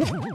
Woo!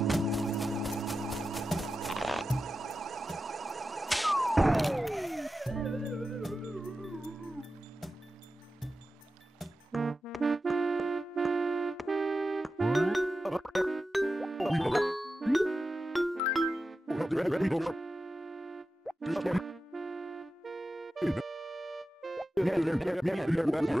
Mira, mira, mira,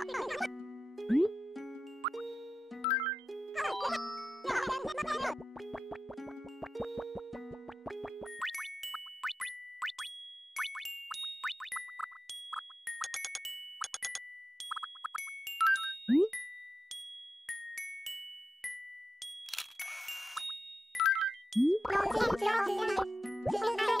よし!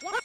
Five,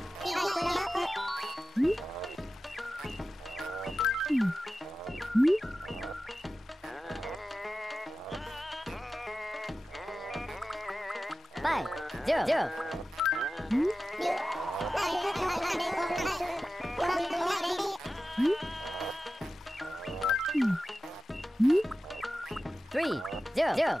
Three, zero, zero.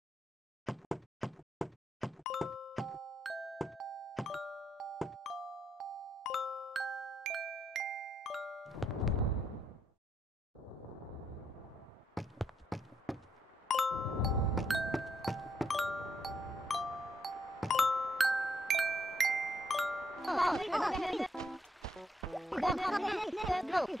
Oh,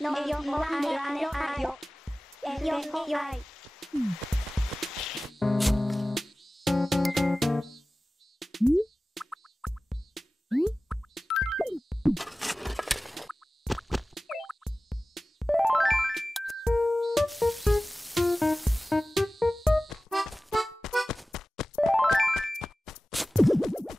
のよもあよあよ。あよ。えよほよい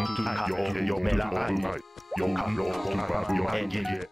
Welcome to Cat Your Metal Your Cat Your Combat Your Engine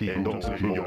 爱电动自由。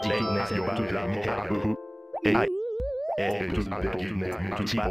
记住那些最让你爱不爱，爱就是爱的那种气魄。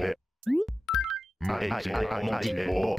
爱是爱梦记我，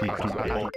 记住爱梦。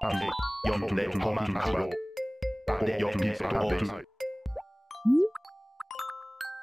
愛用力コマン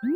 だよ。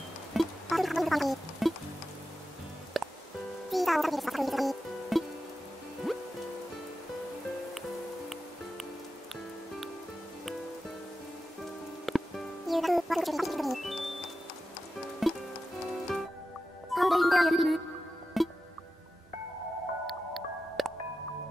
でやる。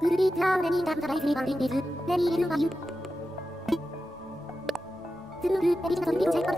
グリーターメニーなんだらいいバリンです。メニーいる。わよ。すぐエリザゾンビをチェック。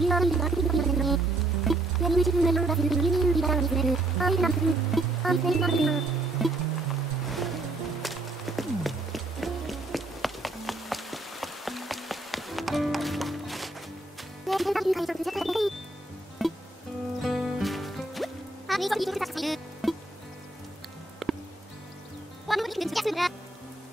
ビアリーズバスティックですね。メニューシューメニューバスティックにユーリザーする。アンス。アイセ。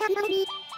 たまに。